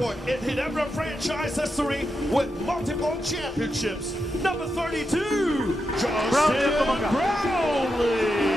in Ginebra franchise history with multiple championships. Number 32, Justin Brownlee tumaga. Brownlee.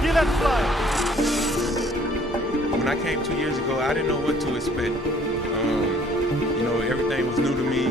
He let fly. When I came two years ago, I didn't know what to expect. Um, you know, everything was new to me.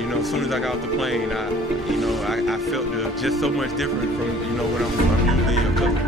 You know, as soon as I got off the plane, I, you know, I, I felt uh, just so much different from, you know, what I'm, I'm usually accustomed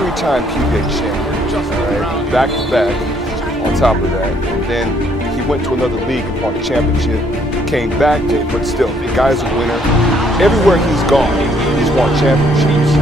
three-time PBA champion, back to back. On top of that, and then he went to another league and won a championship. Came back, but still, the guy's a winner. Everywhere he's gone, he's won championships.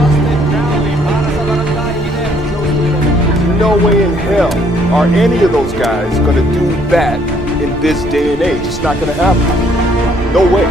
No way in hell are any of those guys going to do that in this day and age. It's not going to happen. No way.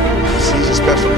He's a special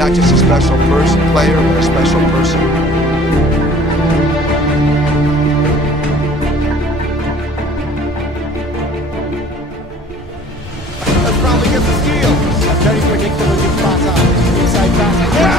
not just a special person, player, but a special person. As Brownlee gets the steal. A very predictable give pass out. Inside pass.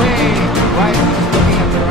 At the wing. Right? Looking at the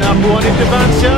Nakuha ni Sebastian. Thompson.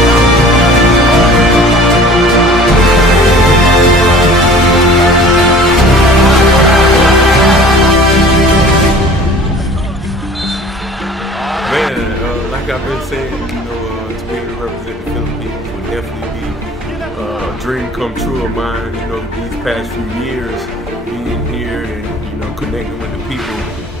Uh, like I've been saying, you know, uh, to be able to represent the Philippines would definitely be uh, a dream come true of mine. You know, these past few years, being here and you know connecting with the people